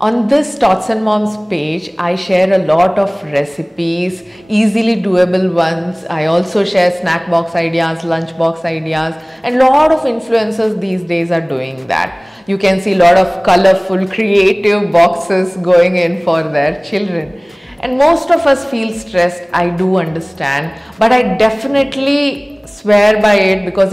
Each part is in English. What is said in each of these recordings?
On this Tots and Moms page, I share a lot of recipes, easily doable ones. I also share snack box ideas, lunch box ideas, and a lot of influencers these days are doing that. You can see a lot of colorful, creative boxes going in for their children. And most of us feel stressed, I do understand, but I definitely swear by it because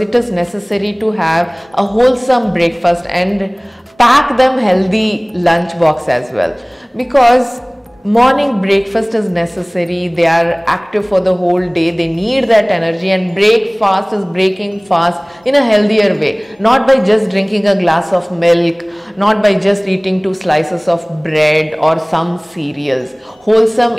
it is necessary to have a wholesome breakfast and pack them healthy lunch box as well. Because morning breakfast is necessary they are active for the whole day they need that energy and breakfast is breaking fast in a healthier way. Not by just drinking a glass of milk not by just eating two slices of bread or some cereals. Wholesome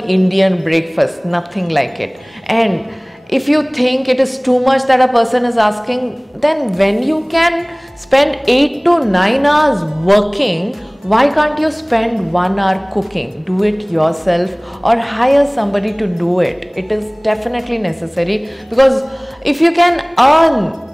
indian breakfast nothing like it. And if you think it is too much that a person is asking then when you can spend 8 to 9 hours working why can't you spend 1 hour cooking? Do it yourself or hire somebody to do it. It is definitely necessary because if you can earn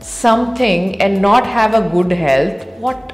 something and not have a good health what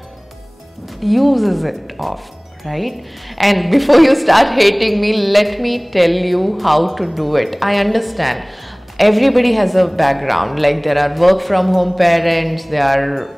use is it of right? And before you start hating me let me tell you how to do it. I understand. Everybody has a background. Like there are work from home parents there are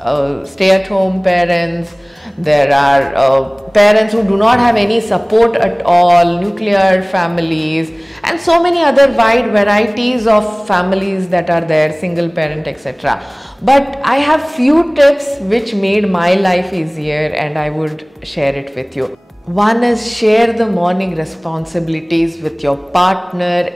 uh, stay at home parents there are uh, parents who do not have any support at all nuclear families and so many other wide varieties of families that are there single parent etc but i have few tips which made my life easier and i would share it with you one is share the morning responsibilities with your partner,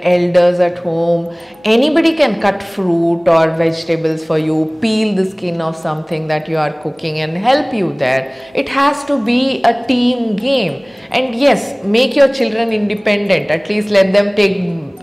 elders at home. Anybody can cut fruit or vegetables for you, peel the skin of something that you are cooking and help you there. It has to be a team game. And yes, make your children independent. At least let them take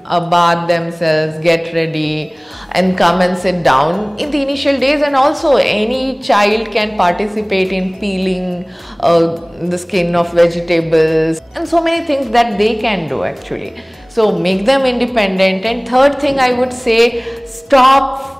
a bath themselves, get ready and come and sit down in the initial days. And also any child can participate in peeling uh, the skin of vegetables and so many things that they can do actually. So make them independent. And third thing i would say stop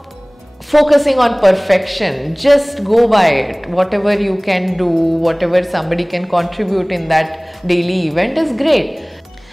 focusing on perfection. Just go by it. Whatever you can do whatever somebody can contribute in that daily event is great.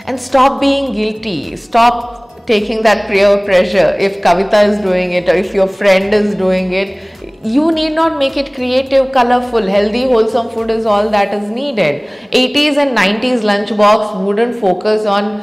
And stop being guilty. Stop taking that peer pressure. If Kavitha is doing it or if your friend is doing it, you need not make it creative, colorful, healthy, wholesome food is all that is needed. 80s and 90s lunchbox wouldn't focus on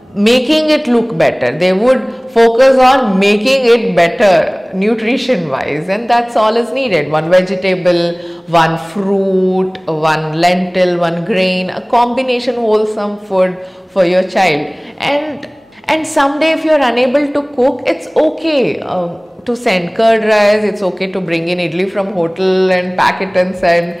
making it look better. They would focus on making it better nutrition wise and that's all is needed. One vegetable, one fruit, one lentil, one grain, a combination wholesome food for your child. And and someday if you're unable to cook it's okay uh, to send curd rice it's okay to bring in idli from hotel and pack it and send.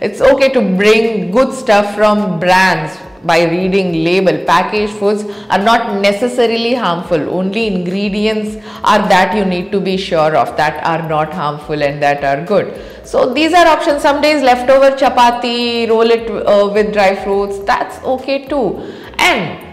It's okay to bring good stuff from brands by reading label. Packaged foods are not necessarily harmful. Only ingredients are that you need to be sure of that are not harmful and that are good. So these are options. Some days leftover chapati roll it uh, with dry fruits that's okay too. And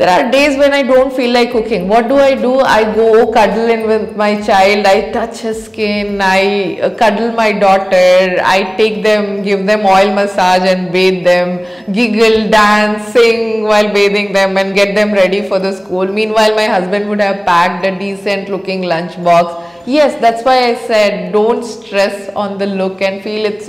there are days when I don't feel like cooking. What do I do? I go cuddle in with my child. I touch his skin. I uh, cuddle my daughter. I take them, give them oil massage and bathe them. Giggle, dance, sing while bathing them and get them ready for the school. Meanwhile, my husband would have packed a decent looking lunch box. Yes, that's why I said don't stress on the look and feel it's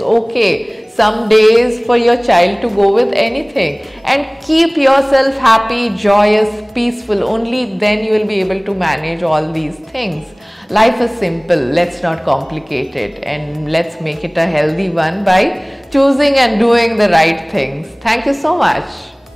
okay some days for your child to go with anything and keep yourself happy, joyous, peaceful. Only then you will be able to manage all these things. Life is simple, let's not complicate it and let's make it a healthy one by choosing and doing the right things. Thank you so much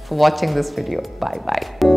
for watching this video. Bye bye.